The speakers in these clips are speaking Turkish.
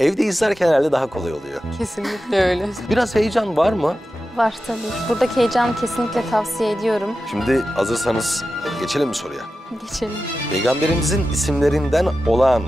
Evde izlerken herhalde daha kolay oluyor. Kesinlikle öyle. Biraz heyecan var mı? Var tabii. Buradaki heyecanı kesinlikle tavsiye ediyorum. Şimdi hazırsanız geçelim mi soruya? Geçelim. Peygamberimizin isimlerinden olan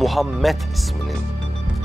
Muhammed isminin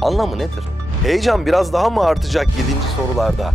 anlamı nedir? Heyecan biraz daha mı artacak 7. sorularda?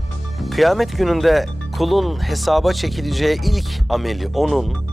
Kıyamet gününde kulun hesaba çekileceği ilk ameli onun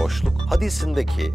boşluk hadisindeki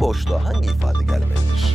boşluğa hangi ifade gelmelidir?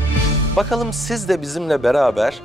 Bakalım siz de bizimle beraber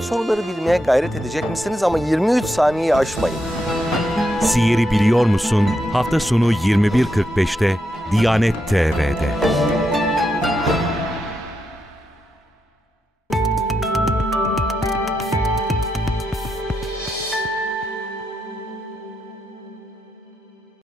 soruları bilmeye gayret edecek misiniz ama 23 saniyeyi aşmayın. Siyeri biliyor musun? Hafta sonu 21.45'te Diyanet TV'de.